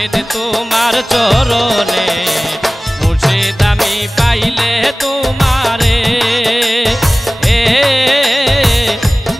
মুর্শিদ তোমার চরণে মুর্শিদ আমি পাইলে তোমারে। এ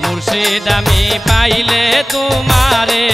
মুর্শিদ আমি পাইলে তোমারে।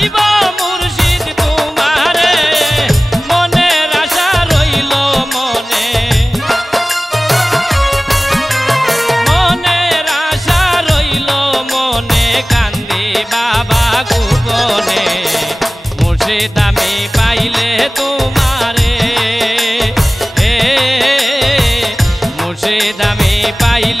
পাইল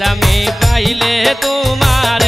দামি পাইলে তোমার